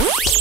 Bye.